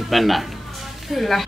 Nyt mennään. Kyllä.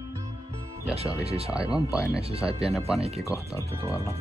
Ja se oli siis aivan paineessa, se sai pienen paniikkikohtauksen tuolla.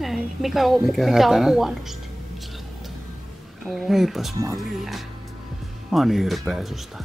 Ei. Mikä on, Mikä mikä, on huonosti? Heipas Mari. Mä oon niin ylpeä susta.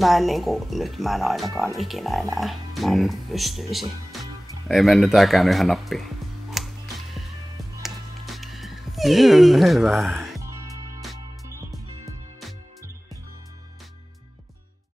Mä en niinku, nyt mä en ainakaan ikinä enää. Mä en Mm. pystyisi. Ei mennyt tääkään ihan nappiin. Joo, hyvä.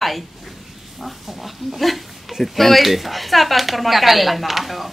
Ai. Sitten mentiin. Sä pääsit varmaan kävelemään. Joo.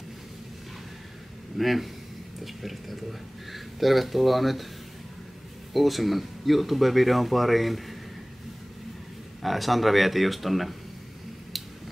Niin, tässä peritään tulee. Tervetuloa nyt uusimman YouTube-videon pariin. Ää, Sandra vieti just tonne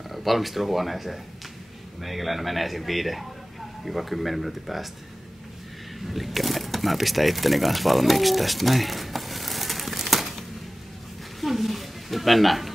ää, valmisteluhuoneeseen. Meikäläinen menee siinä 5-10 minuutin päästä. Eli mä pistän itteni kanssa valmiiksi tästä näin. Nyt mennään.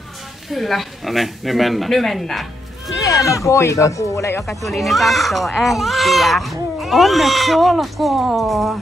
Kyllä. No niin, nyt mennään. Nyt mennään. Hieno poika kuule, joka tuli nyt kattoo äitiä. Onneksi olkoon.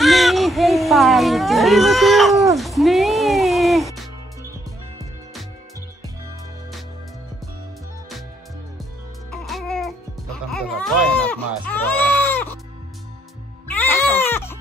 Niin, heippa äiti. Niin. Painat maestro.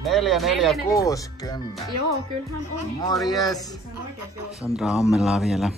4, 4, 60. Joo, kyllähän on. Morjes! Sandra Ammelaa vielä.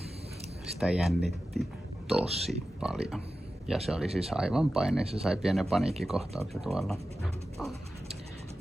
Sitä jännitti tosi paljon. Ja se oli siis aivan paineissa, sai pienen paniikkikohtauksen tuolla.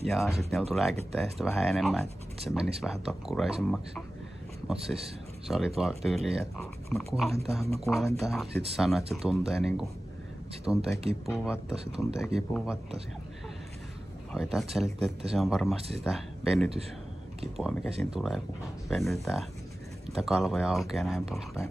Ja sitten joutui lääkittämään sitä vähän enemmän, että se menisi vähän tokkureisemmaksi. Mut siis se oli tuolla tyyliin, että mä kuolen tähän, mä kuolen tähän. Sitten sanoi, että se tuntee niinku, se tuntee kipua vattas, se tuntee. Ja hoitajat selitti, että se on varmasti sitä venytyskipua, mikä siinä tulee, kun venytään niitä kalvoja auki ja näin poispäin.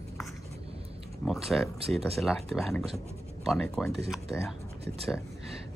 Mutta se, siitä se lähti vähän niin kuin se panikointi sitten ja sitten se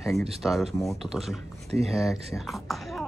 hengitystaidus muuttui tosi tiheäksi ja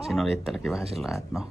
siinä oli itselläkin vähän sillä että no,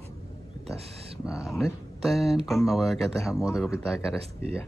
mitäs mä nyt teen, kun mä voi oikein tehdä muuta kuin pitää kädestäkin ja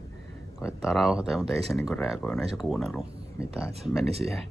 koittaa rauhoitella, mutta ei se niinku reagoinut, ei se kuunnellut mitään, että se meni siihen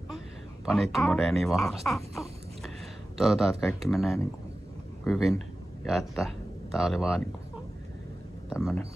paniikkimodeen niin vahvasti. Toivotaan, että kaikki menee niinku hyvin ja että tää oli vaan niinku tämmönen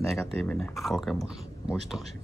negatiivinen kokemus muistoksi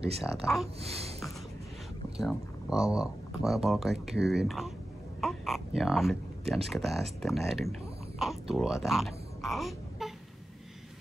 lisää täällä. Mut joo, vauva, vauvalla kaikki hyvin. Ja nyt jänskätään sitten äidin tuloa tänne.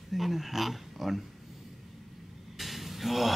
Siinä hän on. Joo.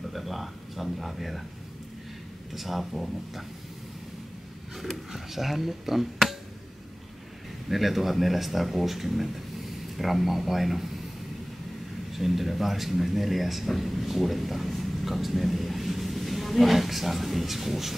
Odotellaan Sandraa vielä, että saapuu, mutta tässähän nyt on 4460 grammaa paino. Syntynyt 24. 6. 24. 8, 5, 6.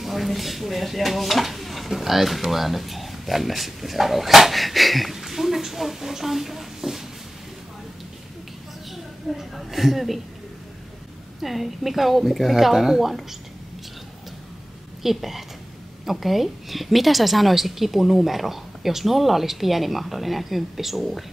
Äiti tulee nyt tänne sitten seuraavaksi. Onneksi olkoon Sandra. Hyvin. Ei. Mikä on, Mikä mikä, on huonosti? Kipeät. Okei. Okay. Mitä sä sanoisit kipunumero, jos nolla olisi pieni mahdollinen ja kymppi suuri?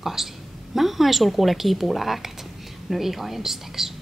Kasi. Mä hain sul kuule kipulääket. Nyt ihan ensiksi.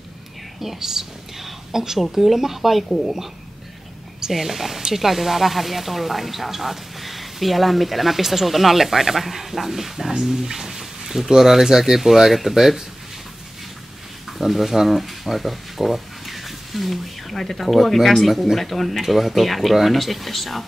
Yes. Onko sul kylmä vai kuuma? Selvä. Sitten laitetaan vähän vielä tollain, niin sä saat vielä lämmitellä. Mä pistän sulta nallepaita vähän lämmittää. Mm. Tuodaan lisää kipulääkettä, babes. Sandra on saanut aika kovat. Laitetaan Kovat tuokin mömmöt, käsikuule niin tonne. se on vähän tokkurainen. Niin sitten saa.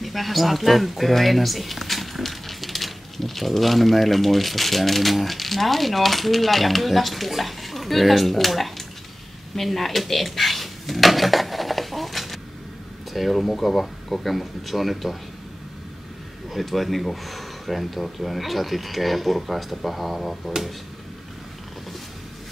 Niin vähän Vähän saat lämpöä ensin. Mutta otetaan ne meille muistoksi ainakin nää. Näin on, kyllä. Ja kyllä tästä kuule. Kyllä tästä kuule. Mennään eteenpäin. Se ei ollut mukava kokemus, mutta se on nyt ohi. Nyt voit niinku rentoutua ja nyt saat itkeä ja purkaa sitä pahaa oloa pois.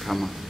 Come on.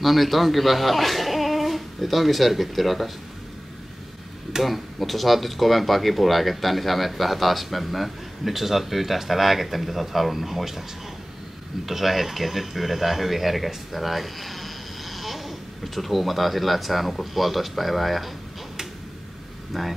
No nyt onkin vähän... Nyt onkin sörkytty rakas. On. Mutta sä saat nyt kovempaa kipulääkettä, niin sä menet vähän taas mömmöön. Nyt sä saat pyytää sitä lääkettä, mitä sä oot halunnut, muistaakseni. Nyt on se hetki, että nyt pyydetään hyvin herkästi sitä lääkettä. Nyt sut huumataan sillä, että sä nukut puolitoista päivää ja näin.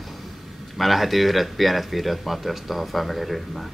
Mä lähetin yhdet pienet videot, mä just tohon family-ryhmään.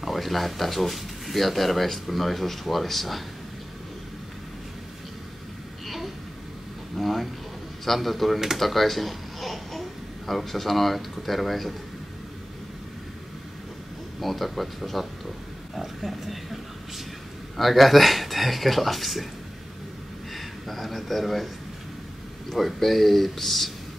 Mä voisin lähettää sus vielä terveiset, kun ne oli susta huolissaan. Sandra tuli nyt takaisin. Haluatko sanoa jotkut terveiset? Muuta kuin, että se sattuu. Älkää tehkö lapsia. Älkää te, tehkö lapsi. Vähän ne terveiset. Voi babes.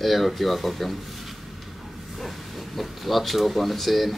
Ei ollut kiva kokemus. Mutta lapsiluku on nyt siinä.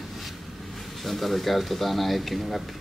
Sen tarvii käydä tota näinkin läpi.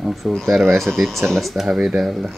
Onko sulla terveiset itsellesi tähän videolle?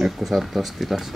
Nyt kun sä oot tossa tilassa.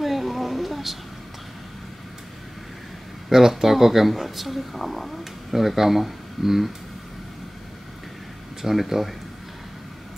Ei muuta saa. Pelottaa kokemus. Se oli kamalaa. Se oli kama. Mm. Se on nyt ohi.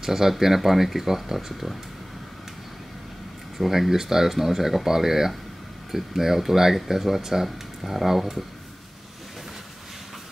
Sä sait pienen paniikkikohtauksen tuolla. Sun hengitystajus nousi aika paljon ja sitten ne joutuu lääkitteen sua, että sä vähän rauhoitut.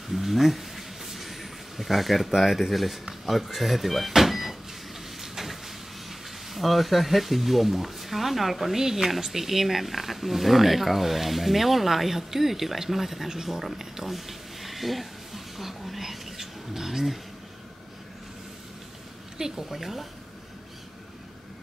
No niin. Ekaa kertaa äiti selis. Alkoiko se heti vai? Aloiko se heti juomaan? Hän alkoi niin hienosti imemään, että me Ei ollaan, ne ihan, kauaa mennyt. me ollaan ihan tyytyväisiä. Me laitetaan sun sormeet tonne. Lakkaako ne hetkeksi huutaa sitä? Liikkuuko jala?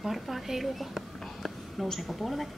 Varpaat heiluuko? Nouseeko polvet?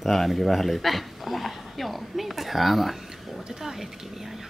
Tää ainakin vähän liikkuu. Vähän, vähän. Joo, niinpä. Kämä. Otetaan hetki vielä. Ja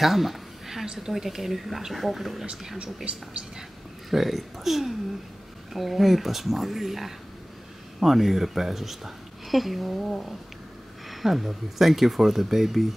Kämä. hän se toi tekee nyt hyvää sun kohdullisesti, hän supistaa sitä. Reipas. On. Heipas mami. Kyllä. Mä oon niin ylpeä susta. Joo. I love you. Thank you for the baby.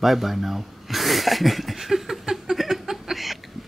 Bye bye now.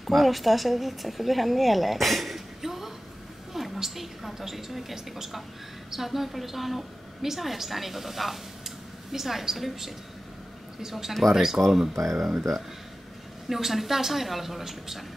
Kuulostaa siltä, että se kyllä ihan mieleen. Joo, varmasti. Kato siis oikeesti, koska sä oot noin paljon saanut... Missä ajassa niinku tota... Missä ajassa lypsit? Siis onko sä nyt Pari, tässä- kolme päivää, mitä... Niin onko sä nyt täällä sairaalassa ollessa lypsänyt?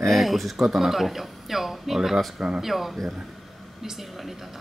Ei, Ei. kun siis kotona, Kotona, kun joo. Joo, oli mä- raskaana Joo, vielä. niin silloin niin tota...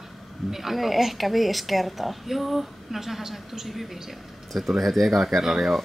Niin aika... Niin, ehkä viisi kertaa. Joo, no sähän sait tosi hyvin sieltä. Se tuli heti ekalla kerralla jo.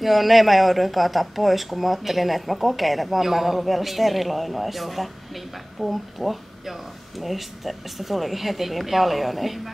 Joo, ne mä jouduin kaataa pois, kun mä ajattelin, Niin. että mä kokeilen, vaan mä en ollut vielä niin, steriloinut edes Joo, sitä niinpä. pumppua. Joo. Niin sitten, sitä tulikin heti niin Joo, paljon. Niin. Niinpä.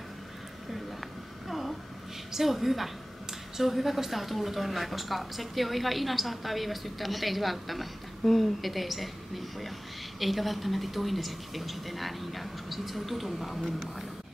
Kyllä. Joo. Se on hyvä. Se on hyvä, kun sitä on tullut online, koska sektio ihan ina saattaa viivästyttää, mutta ei se välttämättä. Mm. Et ei se, niin kuin, ja, eikä välttämättä toinen sektio sit enää niinkään, koska sit se on tutumpaa hommaa jo.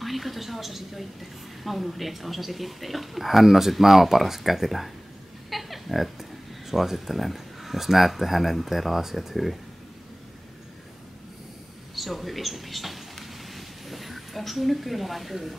Ai niin kato, sä osasit jo itse. Mä unohdin, että sä osasit itse jo. Hän on sit maailman paras kätilä. Et suosittelen. Jos näette hänen, niin teillä on asiat hyvin. Se on hyvin supistu. Onko sulla nyt kylmä vai kuuma?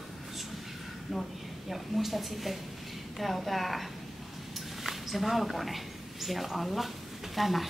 No niin. Ja muistat sitten, että tää on tää se valkoinen siellä alla, tämä,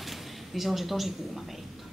niin se on se tosi kuuma peitto.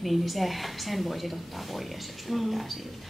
Niin, niin se, sen voi sit ottaa pois, jos näyttää siltä.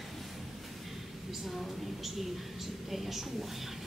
Ja se on niinku siinä sitten teidän suojan.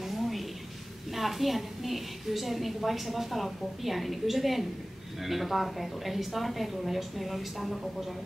Noi. Nämä pienet, niin kyllä se, niin kuin vaikka se vattalaukku on pieni, niin kyllä se venyy niin kuin tarpeetulle. Eli siis tarpeetulle, jos meillä olisi tämä kokoisella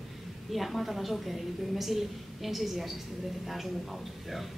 ja matala sokeri, niin kyllä me sille ensisijaisesti yritetään suun kautta.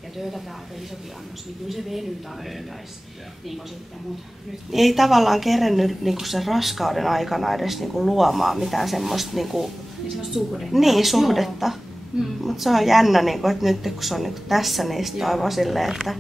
Ja töötetään aika isokin annos, niin kyllä se venyy tarvittaisi. Niin kuin sitten, mutta nyt Ei tavallaan kerennyt niinku sen raskauden aikana edes niinku luomaan mitään semmoista niinku, niin semmoista suhdetta. niin, suhdetta. Joo. Mm. Mutta se on jännä, niinku, että nyt kun se on niinku tässä, niin sitten aivan silleen, että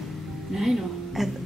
Näin on. et, Ja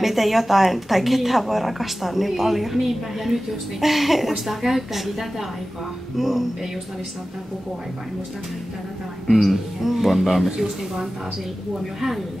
miten jotain tai Niin. ketään voi rakastaa niin paljon. Niinpä, ja nyt jos niin muistaa käyttääkin tätä aikaa, kun ei just tarvitse saattaa koko aikaa, niin muistaa käyttää tätä aikaa Mm. siihen. Bondaamiseen. Just niin kuin antaa sille huomio hänelle,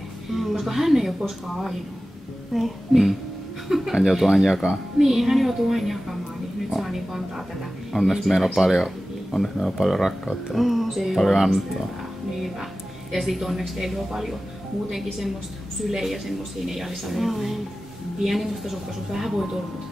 koska hän ei ole koskaan ainoa. Niin. Mm. Hän joutuu aina jakaa. Niin, hän joutuu aina jakamaan, niin nyt saa niin kuin antaa tätä. Onneksi meillä on paljon, onneksi meillä on paljon rakkautta ja Se paljon on annettavaa. hyvä, Niinpä. Ja sitten onneksi teillä on paljon muutenkin semmoista sylejä ja semmoisia, ne ei olisi mm. pieni mustasukkaisuus, vähän voi tulla, mutta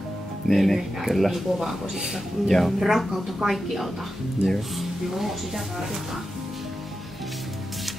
Niin, niin, ehkä kyllä. niin kovaa kosista. Joo. Rakkautta kaikkialta. Joo. Joo, sitä tarvitaan.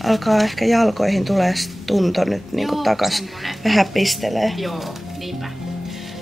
Alkaa ehkä jalkoihin tulee se tunto nyt niinku Joo, takas. semmonen. Vähän pistelee. Joo, niinpä.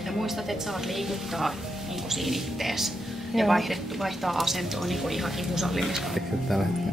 Ja muistat, että saat liikuttaa niin kuin siinä ittees. Ja vaihdettu, vaihtaa asentoa niin kuin ihan kipusallimista. Eikö tällä hetkellä?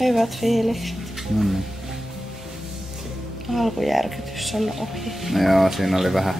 Hyvät fiilikset. No niin. Alkujärkytys on ohi. No joo, siinä oli vähän,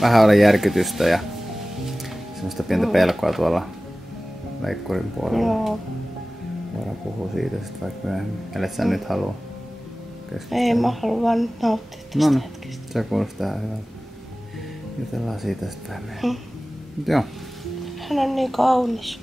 vähän oli järkytystä ja semmoista pientä pelkoa tuolla leikkurin puolella. Joo. Vuoropuolella. puhua siitä sitten vaikka myöhemmin. Ellet sä nyt halua keskustella. Ei, mä haluan vaan nyt nauttia tästä No niin, hetkestä. se kuulostaa hyvältä. Jutellaan siitä sitten vähän myöhemmin. Mut joo, Hän on niin kaunis.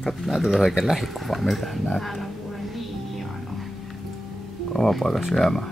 katso, näytetään oikein lähikuvaa, miltä hän näyttää. Hän on kuule niin hieno. Kova poika syömään.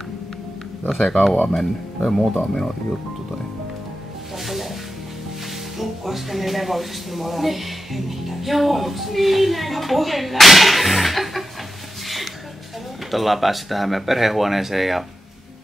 Jos ei kauan mennyt. Toi on muutama minuutin juttu toi. Nukkua sitten niin levollisesti molemmat. Niin. Joo, niin näin on kyllä. Nyt ollaan päässyt tähän meidän perhehuoneeseen ja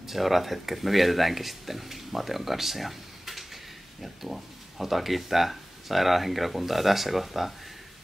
seuraat hetket me vietetäänkin sitten Mateon kanssa. Ja, ja tuo, halutaan kiittää sairaanhenkilökuntaa tässä kohtaa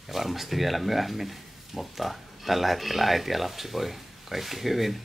ja varmasti vielä myöhemmin. Mutta tällä hetkellä äiti ja lapsi voi kaikki hyvin.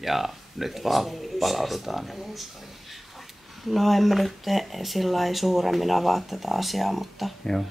Ja nyt vaan palaudutaan. No en mä nyt te- sillä suuremmin avaa tätä asiaa, mutta Joo.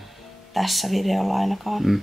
tässä videolla ainakaan. Mm.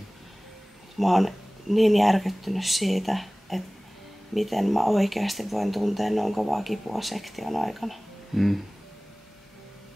Mä oon niin järkyttynyt siitä, että miten mä oikeasti voin tuntea noin kovaa kipua sektion aikana. Mm.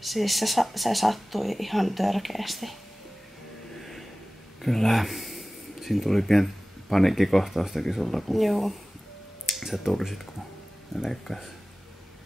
Siis se, se sattui ihan törkeästi. Kyllä. Siinä tuli pieni paniikkikohtaustakin sulla, kun Joo. sä tursit, kun ne.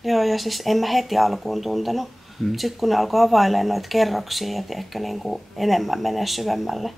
Joo, ja siis en mä heti alkuun tuntenut. Mm. Sitten kun ne alkoi availemaan noita kerroksia ja tiedätkö, niin kuin enemmän menee syvemmälle,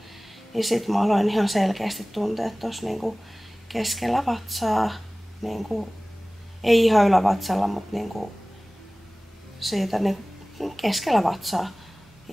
niin sitten mä aloin ihan selkeästi tuntea tuossa niin kuin keskellä vatsaa, niin kuin, ei ihan ylävatsalla, mutta niin kuin siitä niin kuin keskellä vatsaa.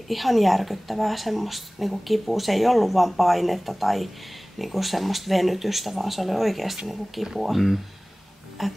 Ihan järkyttävää semmoista niin kuin kipua. Se ei ollut vain painetta tai niin kuin semmoista venytystä, vaan se oli oikeasti niin kuin kipua. Mm. Et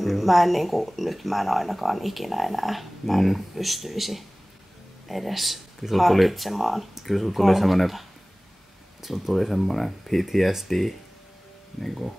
mä en niin kuin, nyt mä en ainakaan ikinä enää, mä en Mm. pystyisi edes Kyllä sulla tuli- harkitsemaan. Kyllä sulla tuli semmonen, sulla tuli semmonen PTSD niin kuin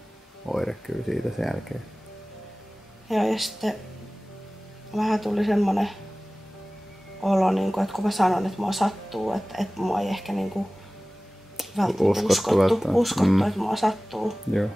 oire kyllä siitä sen jälkeen. Joo, ja sitten vähän tuli semmoinen olo, niin kuin, että kun mä sanon, että mua sattuu, että, että mua ei ehkä niin kuin välttämättä Uskottu uskottu, välttämättä. uskottu Mm. että mua sattuu. Joo.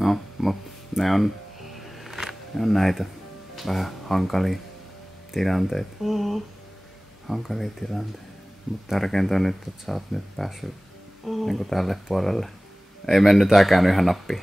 No, mut ne on, ne on näitä vähän hankalia tilanteita. Mm. Hankalia tilanteita. Mutta tärkeintä on nyt, että sä oot nyt päässyt mm. niin tälle puolelle. Ei mennyt tääkään ihan nappiin.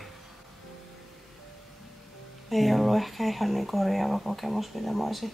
Ei ollut ehkä ihan niin korjaava kokemus, mitä mä olisin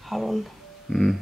halunnut. Mm.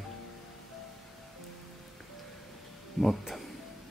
Mutta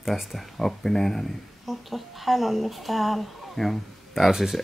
tästä oppineena, niin Mutta hän on nyt täällä. joo. Tää on siis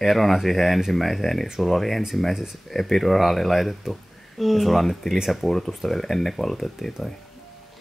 erona siihen ensimmäiseen, niin sulla oli ensimmäisessä epiduraali laitettu mm. ja sulla annettiin lisäpuudutusta vielä ennen kuin aloitettiin toi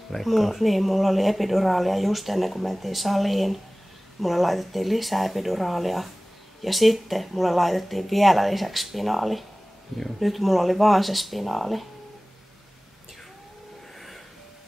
leikkaus. Mulla, niin, mulla oli epiduraalia just ennen kuin mentiin saliin. Mulle laitettiin lisää epiduraalia. Ja sitten mulle laitettiin vielä lisäksi spinaali. Joo. Nyt mulla oli vaan se spinaali.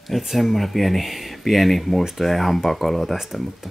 Et semmonen pieni, pieni muisto ja hampaakolo tästä, mutta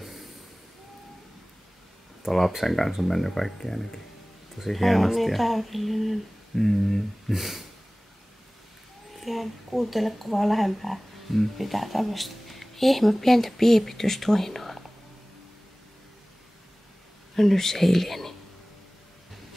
tuon lapsen kanssa on mennyt kaikki ainakin tosi Hän on hienosti. niin täydellinen. Mm. Tien, kuuntele kuvaa lähempää. Mm. Mitä tämmöistä ihme pientä piipitystuhinaa. No nyt se hiljeni.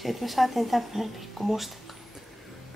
Sitten me saatiin tämmönen pikku mustekka.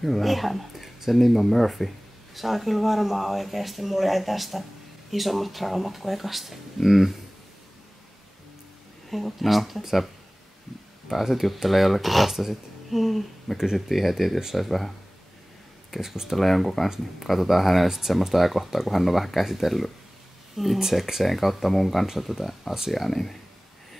Kyllä. Ihana. Sen nimi on Murphy. Saa kyllä varmaan oikeesti. Mulla jäi tästä isommat traumat kuin ekasta. Mm. No, sä pääset juttelemaan jollekin tästä sitten. Mm. Me kysyttiin heti, että jos sais vähän keskustella jonkun kanssa, niin katsotaan hänelle sitten semmoista ajankohtaa, kun hän on vähän käsitellyt mm. itsekseen kautta mun kanssa tätä asiaa, niin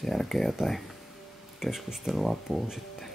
sen jälkeen jotain keskusteluapua sitten.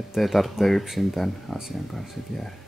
Että ei tarvitse yksin tämän asian kanssa jäädä.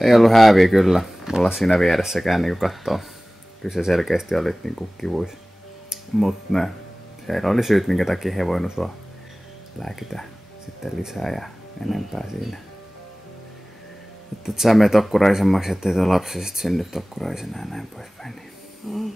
Ei ollut hääviä kyllä olla siinä vieressäkään niin katsoa. Kyllä se selkeästi oli niin kivuis. Mutta ne, heillä oli syyt, minkä takia he voinut sua lääkitä sitten lisää ja enempää siinä. Että et sä menet tokkuraisemmaksi, ettei tuo lapsi sitten synny tokkuraisena ja näin poispäin. Niin. Mm.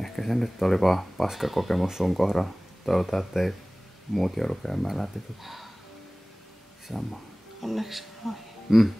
Ehkä se nyt oli vaan paska kokemus sun kohdalla. Toivotaan, että ei muut joudu käymään läpi sama. Onneksi on. Mm.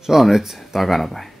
Se on nyt takanapäin.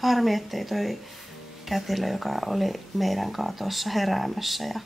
Harmi, ettei toi kätilö, joka oli meidän kanssa tuossa heräämässä ja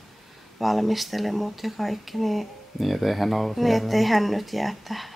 valmisteli mut ja kaikki, niin, Niin, ettei hän ollut niin ettei hän nyt jää tähän.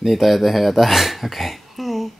Niitä ei tehdä ja tähän. Okei. Okay. Niin.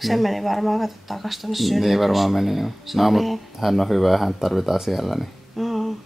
Se meni varmaan, katso takas tonne synnytys. Niin varmaan meni jo. Se No, mutta niin. hän on hyvä ja hän tarvitaan siellä, niin Mm.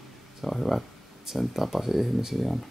se on hyvä, että sen tapasi ihmisiä on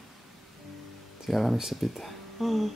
siellä, missä pitää. Mm.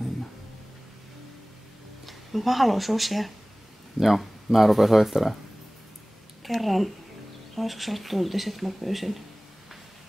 Niin. Mä haluan susia. Joo, mä rupean soittelemaan. Kerran, olisiko se ollut tunti sitten mä pyysin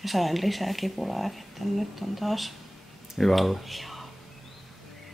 ja sain lisää kipulääkettä. Nyt on taas Hyvä olla.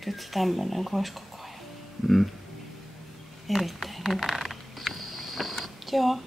nyt tämmönen kois koko ajan. Mm. Erittäin hyvä. Joo.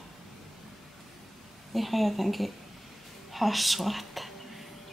Ihan jotenkin hassua, että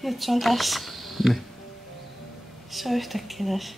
nyt se on tässä. Niin. Se on yhtäkkiä tässä.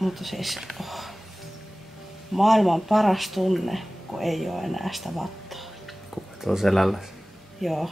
Mutta siis, oh. Maailman paras tunne, kun ei ole enää sitä vattaa. Kuvat on selällä. Joo.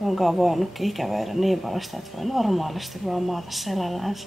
Jonka on voinutkin ikävöidä niin paljon sitä, että voi normaalisti vaan maata selällänsä.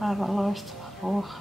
Aivan loistava ruoha.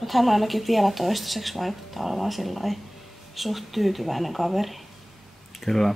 Mutta hän ainakin vielä toistaiseksi vaikuttaa olevan sillä suht tyytyväinen kaveri, Kyllä.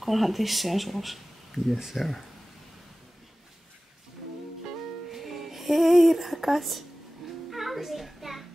kunhan tissi on suussa. Yes sir. Hei rakas.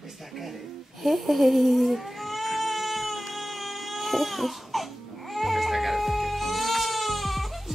Hei. Hei.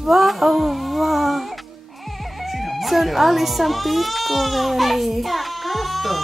Vauva. Se on Alissan pikkuveli. Katso.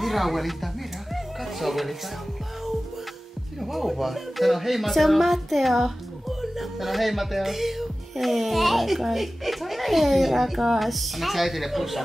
Mira abuelita, mira. Katso abuelita. Siinä on vauva. Sano hei Mateo. Se on Mateo. Sano hei Mateo. Hei rakas. Hei rakas. Anna sä äitille pussu.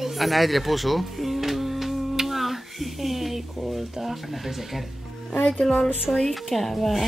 Pois. Anna äitille pusu. Mua. Hei kulta. Anna pese kädet. Äitillä on ollut sua ikävää.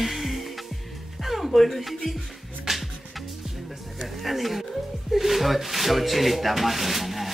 Sä voit, sä voit silittää Mateota näin.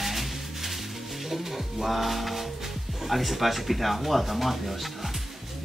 Wow. Alissa pääsi pitää huolta Mateosta.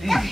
Niin.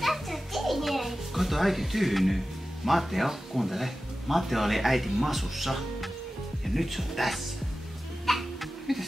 Tässä on sinne. Kato äiti tyyny. Mateo, kuuntele. Mateo oli äitin masussa. Ja nyt se on tässä.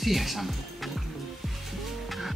Siia Samu.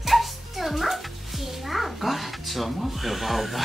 Katsomatti vauva. Katsomatta vauva.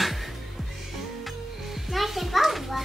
Näitä vauva.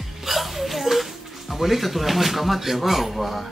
Abuelita tulee moikkaa Mattia vauvaa.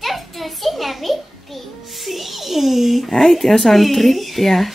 Tästä on sinä rippi. Siin. Äiti on saanut rippiä.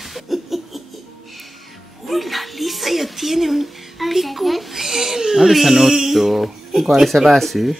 Alissa nuttuu. Onko Alissa väsyy?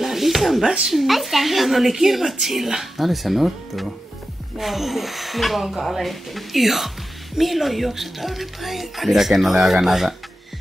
La Lisa on väsynyt. Hän oli kirvatsilla. Alissa nuttuu. Mironkaan leikki. Joo. Milloin juokset aina päin? Mirakin oli aika näitä.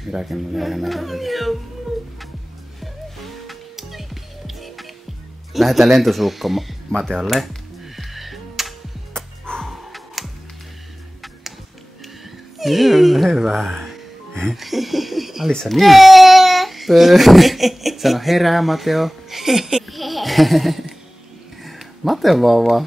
Mirakin oli aika näitä. Lähetään lentosuukko Ma- Mateolle. Joo, hyvä. Alissa niin. Sano herää Mateo. Mateo vauva.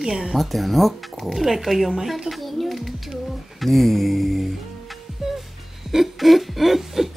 Ja Mateo nukkuu. tuleeko jo maito? Niin.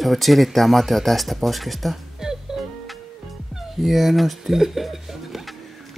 Sä voit silittää Mateo tästä poskesta. Hienosti.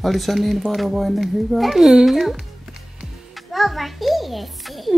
Alisa on niin varovainen, hyvä. Vauva hiljesi.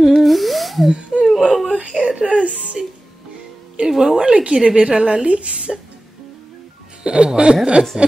Vauva heräsi. El vauva le quiere ver a la Lisa. Vauva heräsi.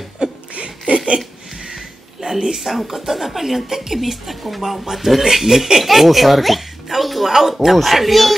La Lisa on kotona paljon tekemistä, kun vauva Nyt, tulee. nyt uusi arki, Tautuu auttaa Uusi. paljon.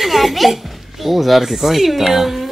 uusi arki koittaa. Simeon.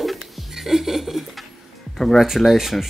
Congratulations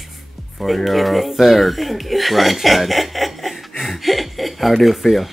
for your thank you, third thank you. grandchild. How do you feel?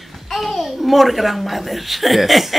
More grandmother. Yes.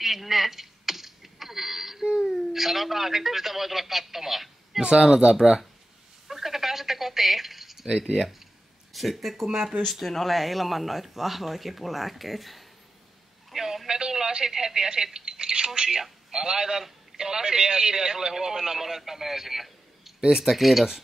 ihanaa. Sanokaa sitten, kun sitä voi tulla katsomaan. No sanotaan, bra. Koska te pääsette kotiin? Ei tiedä. Sitten kun mä pystyn olemaan ilman noita vahvoja kipulääkkeitä. Joo, me tullaan sit heti ja sit sushia. Mä laitan Tommi viestiä sulle huomenna puuttuu. monelta menee sinne. Pistä, kiitos.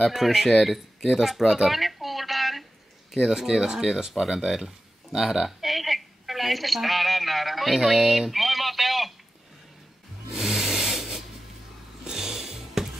I appreciate it. Kiitos, brother. Katsotaan ja kuullaan. Kiitos, kiitos, kiitos paljon teille. Nähdään. Hei hei. Nähdään, nähdään. Hei hei. Moi Mateo!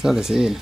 Se oli siinä.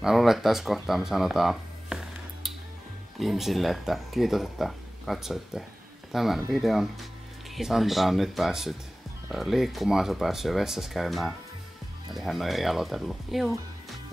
Mä luulen, että tässä kohtaa me sanotaan ihmisille, että kiitos, että katsoitte tämän videon. Kiitos. Sandra on nyt päässyt liikkumaan, se on päässyt jo vessassa käymään. Eli hän on jo jalotellut Joo.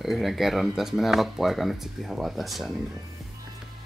yhden kerran. Niin tässä menee loppuaika nyt sitten ihan vaan tässä niin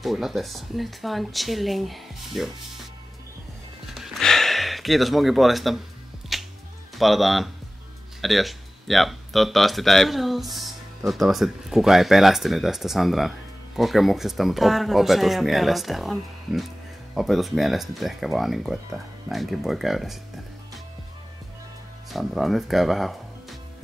huilatessa. Nyt vaan chilling. Joo. Kiitos munkin puolesta. Palataan. Adios. Ja toivottavasti tää ei, Cuddles. toivottavasti kukaan ei pelästynyt tästä Sandran kokemuksesta, mutta op- opetusmielestä. Mm. Opetusmielestä nyt ehkä vaan, niin kuin, että näinkin voi käydä sitten. Sandra on nyt käy vähän,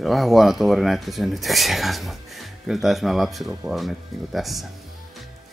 vähän huono tuuri näitä synnytyksiä kanssa, mutta kyllä taisi meidän lapsiluku olla nyt niin kuin tässä.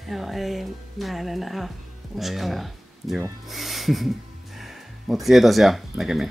Joo, ei, mä en enää Ei uskalla. enää. Joo. Mut kiitos ja näkemiin.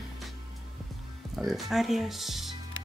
Adios. Adios.